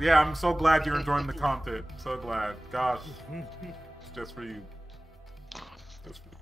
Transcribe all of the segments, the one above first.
Yeah, I'm so glad you're enjoying the content. So glad. Gosh. It's just for you. Just for you.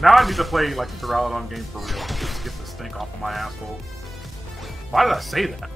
Now I need to play like a Duraludon game for real. Just get the stink off of my asshole. Why did I say that?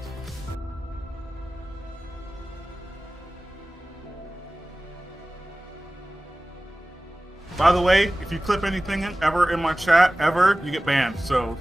By the way, if you clip anything ever in my chat, ever, you get banned. So,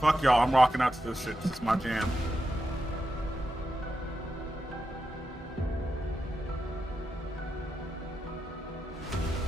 fuck y'all. I'm rocking out to this shit. This is my jam.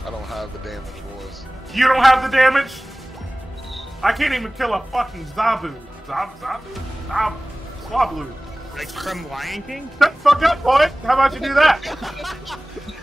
I don't have the damage, boys. You don't have the damage? I can't even kill a fucking Zabu. Zab, Zabu? Zab, Swablu. Like from Lion King? Shut the fuck up, boy. How about you do that?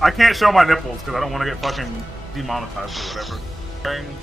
I can't show my nipples because I don't want to get fucking demonetized or whatever. Wearing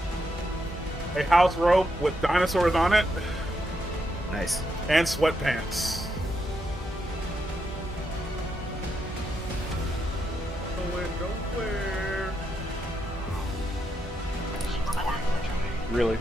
a house robe with dinosaurs on it Nice. and sweatpants. Really?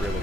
Really?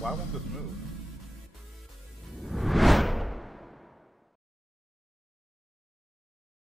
Why won't this move?